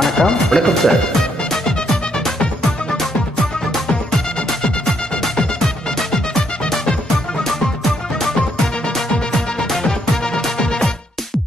வணக்கம். வணக்கம் சார்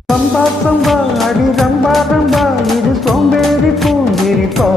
சம்பா சம்பா அடி ரம்பா ரம்பா இது சோம்பேறி பூந்திரிப்பா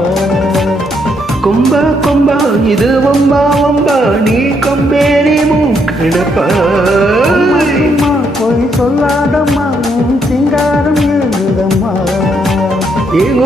கொம்பா கொம்பா இது வம்பா வம்பா நீ கொம்பேறி மூக்கணப்பா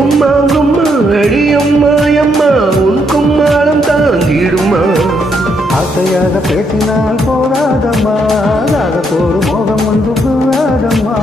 ஏங்கும்மா கும்மா அடி அம்மா அம்மா உன் கும்மாளம் தாங்கிடுமா ஆசையாக பேசினால் போராதம்மா ஆகாத போரு மோகம் ஒன்று கூடாதம்மா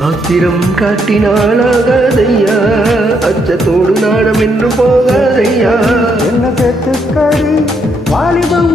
ஆத்திரம் காட்டினாலாகாதையா அச்சத்தோடு நாடம் என்று போகாதையா. என்ன சேர்த்துக்கடி வாலிபம்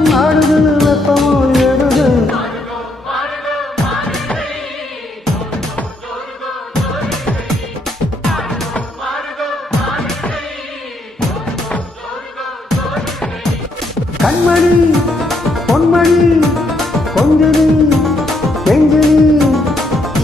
கண்மணி பொன்மணி கொஞ்சினி எஞ்சினி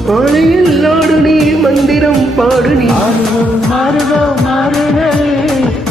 மாலையில் நாடு நீ மந்திரம் பாடு நீ மாறுகோ மாறுகோ. மாறுகை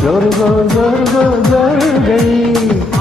ஜோருகோ ஜோருகோ ஜோருகை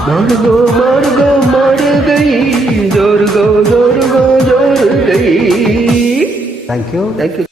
மாடுகோ மாடுகோ மாடுகை ஜோருகோ ஜோருகோ ஜோருகை தேங்க்யூ தேங்க்யூ